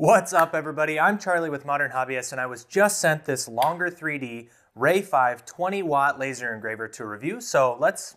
What's up everybody? I'm Charlie with Modern Hobbyist and I was just sent this Longer 3D Ray 5 20 watt laser engraver to review, so let's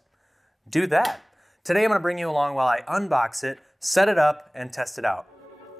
do that. Today I'm gonna bring you along while I unbox it, set it up, and test it out.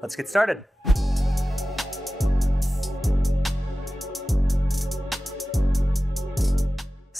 Let's get started.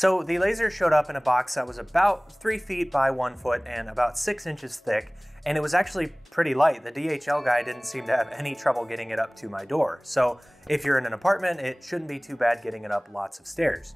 So the laser showed up in a box that was about three feet by one foot and about six inches thick, and it was actually pretty light. The DHL guy didn't seem to have any trouble getting it up to my door. So if you're in an apartment, it shouldn't be too bad getting it up lots of stairs.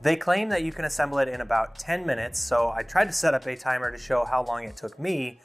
They claim that you can assemble it in about 10 minutes, so I tried to set up a timer to show how long it took me,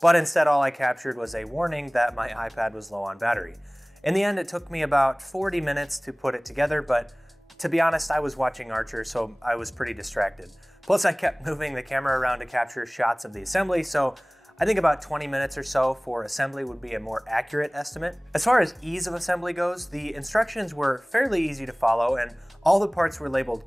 but instead all I captured was a warning that my iPad was low on battery. In the end, it took me about 40 minutes to put it together, but to be honest, I was watching Archer, so I was pretty distracted. Plus, I kept moving the camera around to capture shots of the assembly, so I think about 20 minutes or so for assembly would be a more accurate estimate. As far as ease of assembly goes, the instructions were fairly easy to follow and all the parts were labeled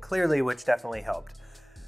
clearly, which definitely helped.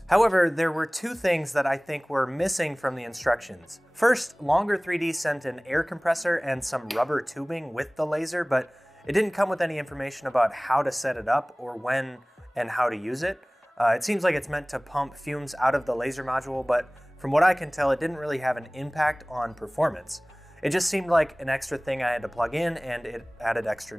However, there were two things that I think were missing from the instructions. First, Longer 3D sent an air compressor and some rubber tubing with the laser, but it didn't come with any information about how to set it up or when and how to use it. Uh, it seems like it's meant to pump fumes out of the laser module, but from what I can tell, it didn't really have an impact on performance. It just seemed like an extra thing I had to plug in and it added extra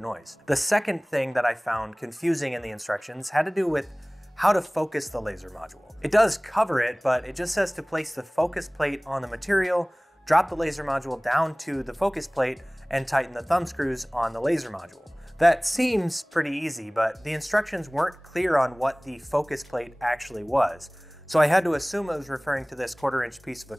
noise. The second thing that I found confusing in the instructions had to do with how to focus the laser module. It does cover it, but it just says to place the focus plate on the material, drop the laser module down to the focus plate, and tighten the thumb screws on the laser module. That seems pretty easy, but the instructions weren't clear on what the focus plate actually was, so I had to assume it was referring to this quarter inch piece of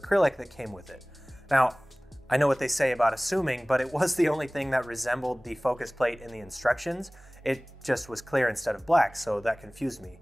acrylic that came with it. Now, I know what they say about assuming, but it was the only thing that resembled the focus plate in the instructions. It just was clear instead of black, so that confused me,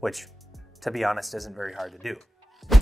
which, to be honest, isn't very hard to do.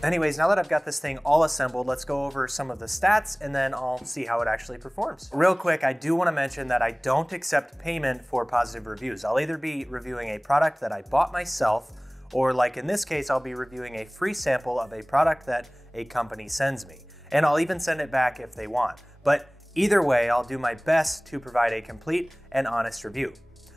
Anyways, now that I've got this thing all assembled, let's go over some of the stats and then I'll see how it actually performs. Real quick, I do wanna mention that I don't accept payment for positive reviews. I'll either be reviewing a product that I bought myself, or like in this case, I'll be reviewing a free sample of a product that a company sends me. And I'll even send it back if they want. But either way, I'll do my best to provide a complete and honest review.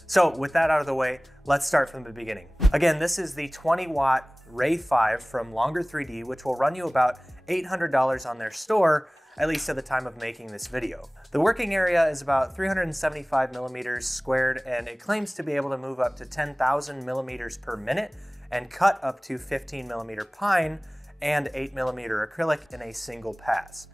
So with that out of the way, let's start from the beginning. Again, this is the 20 watt Ray 5 from Longer 3D, which will run you about $800 on their store, at least at the time of making this video. The working area is about 375 millimeters squared, and it claims to be able to move up to 10,000 millimeters per minute and cut up to 15 millimeter pine, and 8 millimeter acrylic in a single pass.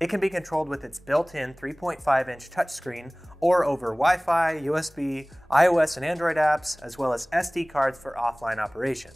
It can be controlled with its built-in 3.5 inch touchscreen or over Wi-Fi, USB, iOS and Android apps, as well as SD cards for offline operation.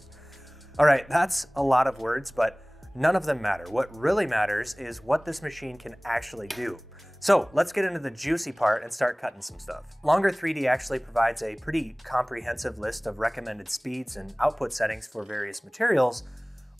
All right, that's a lot of words, but none of them matter. What really matters is what this machine can actually do. So let's get into the juicy part and start cutting some stuff. Longer 3D actually provides a pretty comprehensive list of recommended speeds and output settings for various materials,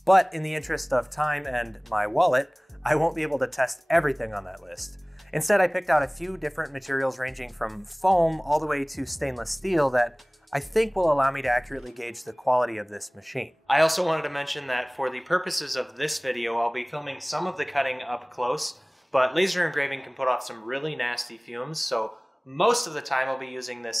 but in the interest of time and my wallet, I won't be able to test everything on that list. Instead, I picked out a few different materials ranging from foam all the way to stainless steel that I think will allow me to accurately gauge the quality of this machine. I also wanted to mention that for the purposes of this video, I'll be filming some of the cutting up close, but laser engraving can put off some really nasty fumes, so most of the time I'll be using this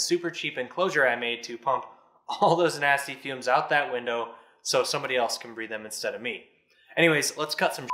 super cheap enclosure I made to pump all those nasty fumes out that window so somebody else can breathe them instead of me. Anyways, let's cut some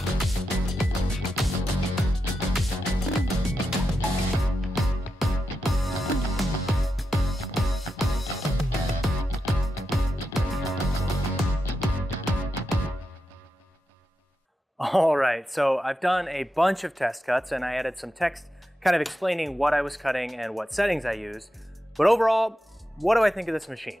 All right, so I've done a bunch of test cuts and I added some text kind of explaining what I was cutting and what settings I used. But overall, what do I think of this machine?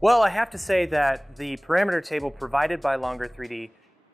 Well, I have to say that the parameter table provided by Longer 3D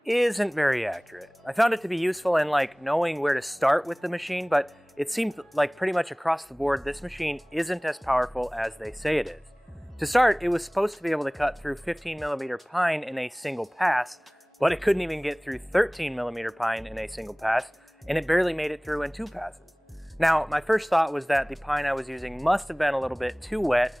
isn't very accurate. I found it to be useful in like knowing where to start with the machine, but it seemed like pretty much across the board, this machine isn't as powerful as they say it is. To start, it was supposed to be able to cut through 15 millimeter pine in a single pass, but it couldn't even get through 13 millimeter pine in a single pass, and it barely made it through in two passes. Now, my first thought was that the pine I was using must have been a little bit too wet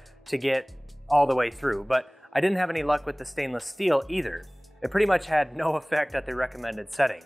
to get all the way through, but I didn't have any luck with the stainless steel either. It pretty much had no effect at the recommended settings.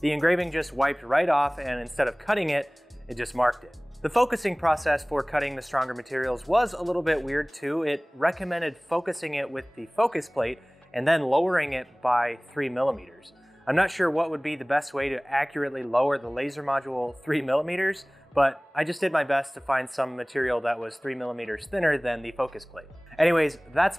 The engraving just wiped right off and instead of cutting it, it just marked it. The focusing process for cutting the stronger materials was a little bit weird too. It recommended focusing it with the focus plate and then lowering it by three millimeters. I'm not sure what would be the best way to accurately lower the laser module three millimeters, but I just did my best to find some material that was three millimeters thinner than the focus plate. Anyways, that's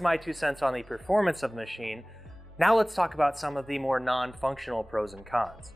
my two cents on the performance of the machine. Now let's talk about some of the more non-functional pros and cons.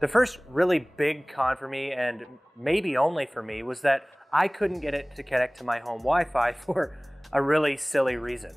The first really big con for me, and maybe only for me, was that I couldn't get it to connect to my home Wi-Fi for a really silly reason.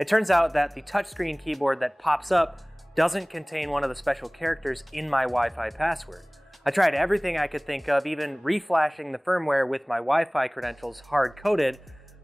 It turns out that the touchscreen keyboard that pops up doesn't contain one of the special characters in my Wi-Fi password. I tried everything I could think of, even reflashing the firmware with my Wi-Fi credentials hard-coded,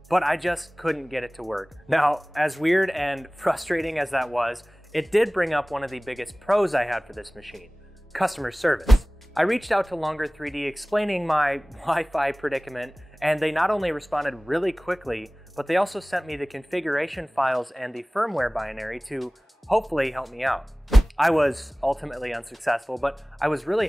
but I just couldn't get it to work. Now, as weird and frustrating as that was, it did bring up one of the biggest pros I had for this machine, customer service. I reached out to Longer 3D explaining my Wi-Fi predicament, and they not only responded really quickly, but they also sent me the configuration files and the firmware binary to hopefully help me out. I was ultimately unsuccessful, but I was really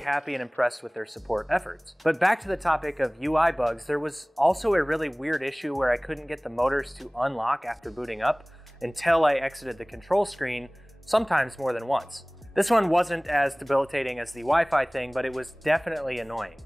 happy and impressed with their support efforts. But back to the topic of UI bugs, there was also a really weird issue where I couldn't get the motors to unlock after booting up until I exited the control screen, sometimes more than once. This one wasn't as debilitating as the Wi-Fi thing, but it was definitely annoying.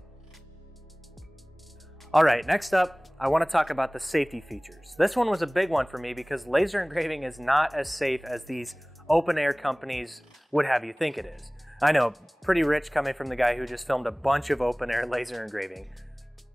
All right, next up, I want to talk about the safety features. This one was a big one for me because laser engraving is not as safe as these open air companies would have you think it is. I know, pretty rich coming from the guy who just filmed a bunch of open air laser engraving.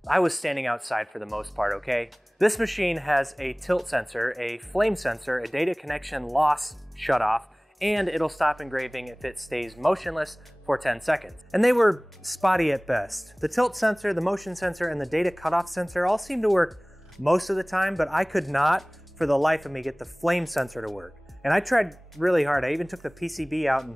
I was standing outside for the most part, okay? This machine has a tilt sensor, a flame sensor, a data connection loss shutoff, and it'll stop engraving if it stays motionless for 10 seconds. And they were spotty at best. The tilt sensor, the motion sensor, and the data cutoff sensor all seem to work most of the time, but I could not, for the life of me, get the flame sensor to work. And I tried really hard. I even took the PCB out and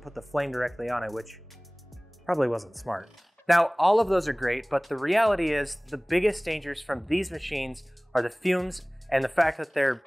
put the flame directly on it, which probably wasn't smart. Now, all of those are great, but the reality is the biggest dangers from these machines are the fumes and the fact that they're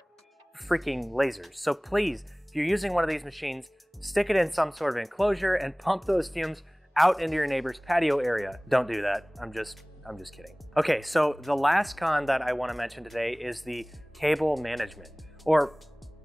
freaking lasers. So please, if you're using one of these machines, stick it in some sort of enclosure and pump those fumes out into your neighbor's patio area. Don't do that. I'm just I'm just kidding. Okay, so the last con that I want to mention today is the cable management, or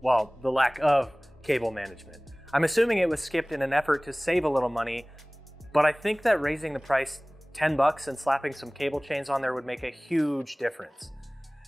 well, the lack of cable management. I'm assuming it was skipped in an effort to save a little money, but I think that raising the price 10 bucks and slapping some cable chains on there would make a huge difference.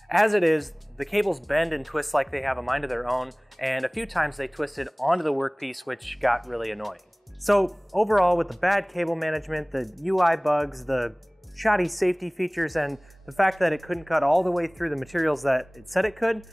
As it is, the cables bend and twist like they have a mind of their own, and a few times they twisted onto the workpiece, which got really annoying. So overall, with the bad cable management, the UI bugs, the shoddy safety features, and the fact that it couldn't cut all the way through the materials that it said it could,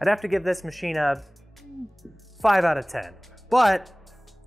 I'd have to give this machine a 5 out of 10. But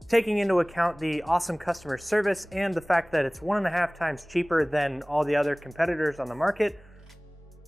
taking into account the awesome customer service and the fact that it's one and a half times cheaper than all the other competitors on the market,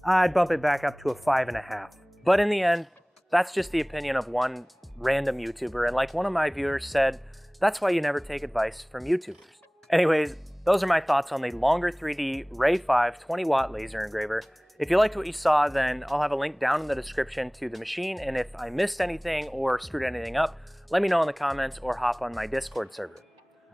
I'd bump it back up to a five and a half. But in the end, that's just the opinion of one random YouTuber. And like one of my viewers said, that's why you never take advice from YouTubers. Anyways, those are my thoughts on the Longer 3D Ray 5 20 watt laser engraver. If you liked what you saw, then I'll have a link down in the description to the machine, and if I missed anything or screwed anything up, let me know in the comments or hop on my Discord server.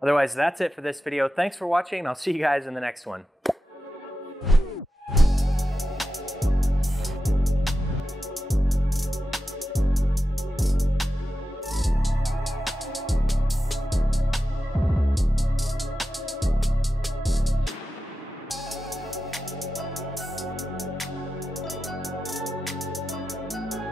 Otherwise, that's it for this video. Thanks for watching, and I'll see you guys in the next one.